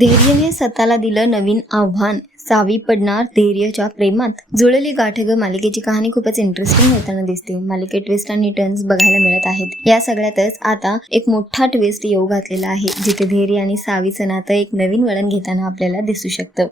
धैर्यने स्वतःला दिलं नवीन आव्हान. सावी पडणार धैर्यच्या प्रेमात. जुळली गाठ ग मालिकेची कहाणी खूपच इंटरेस्टिंग होताना दिसते. मालिकेत ट्विस्ट आणि टर्न्स बघायला मिळत आहेत. या सगळ्यातच आता एक मोठा ट्विस्ट येऊ घातलेला आहे जिथे धैर्य आणि सावीचं नातं एक नवीन वळण घेताना आपल्याला दिसू शकतं.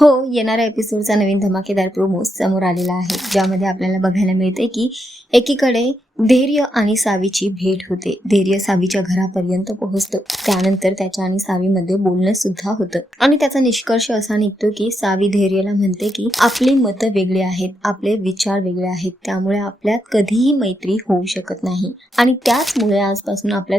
हो येणाऱ्या एपिसोडचा नवीन धमाकेदार प्रोमो समोर आलेला आहे ज्यामध्ये आपल्याला बघायला मिळते की एकीकडे धैर्य आणि सावीची भेट होते. धैर्य सावीच्या घरापर्यंत पोहोचतो. त्यानंतर त्याच्या आणि सावीमध्ये बोलणं सुद्धा होतं. आणि त्याचा निष्कर्ष असा निघतो की सावी धैर्यला म्हणते की आपली मतं वेगळी आहेत आपले विचार वेगळे आहेत. त्यामुळे आपल्यात कधीही मैत्री होऊ शकत नाही. आणि त्याचमुळे आजपासून आपल्या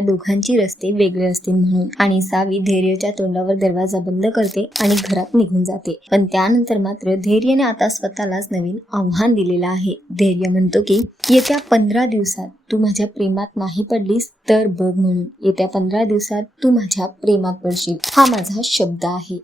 दोघांची रस्ते वेगळे असतील म्हणून. आणि सावी धैर्यच्या तोंडावर दरवाजा बंद करते आणि घरात निघून जाते. पण त्यानंतर मात्र धैर्यने आता स्वतःलाच नवीन आव्हान दिलेलं आहे. धैर्य म्हणतो की येत्या पंधरा दिवस दिवसात तू माझ्या प्रेमात नाही पडलीस तर बघ म्हणून. येत्या पंधरा दिवसात तू माझ्या प्रेमात पडशील. हा माझा शब्द आहे.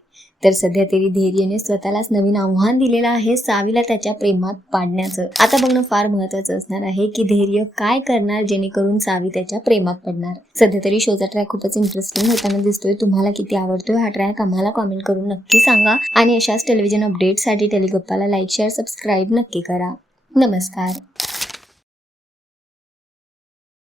तर सध्या तरी धैर्यने स्वतःलाच नवीन आव्हान दिलेलं आहे सावीला त्याच्या प्रेमात पाडण्याचं. आता बघणं फार महत्वाचं असणार आहे की धैर्य काय करणार जेणेकरून सावी त्याच्या प्रेमात पडणार. सध्या तरी शोचा ट्रॅक खूपच इंटरेस्टिंग होताना दिसतोय. तुम्हाला किती आवडतोय हा ट्रॅक आम्हाला कॉमेंट करून नक्की सांगा. आणि अशाच टेलिव्हिजन अपडेटसाठी टेलिगप्पाला लाईक शेअर सबस्क्राईब नक्की करा. नमस्कार.